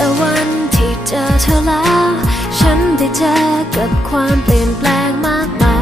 แต่วันที่เจอเธอแล้ว ฉันได้เจอกับความเปลี่ยนแปลงมากมา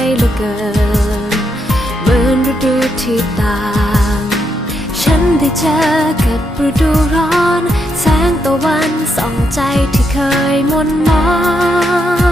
ยเหลือเกินเหมือนฤดูที่ต่าง ฉันได้เจอกับฤดูร้อน แสงตะวันส่องใจที่เคยมนมอง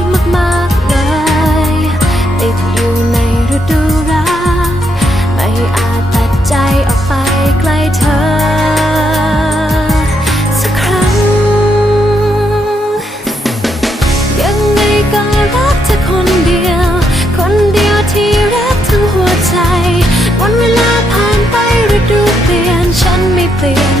ฉั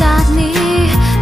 จากนี้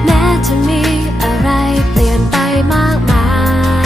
แม้จะมีอะไรเปลี่ยนไปมากมา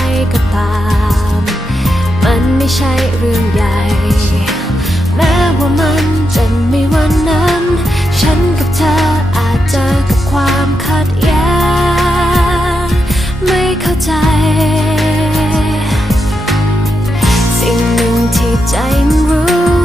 ยก็ตาม มันไม่ใช่เรื่องใหญ่ แม้ว่ามันจะมีวันนั้น ฉันกับเธออาจเจอกับความขัดแย้งไม่เข้าใจ สิ่งหนึ่งที่ใจมันรู้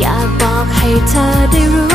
อยากบอกให้เธอได้รู้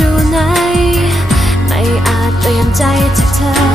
ดูไหน ไม่อาจเปลี่ยนใจจากเธอ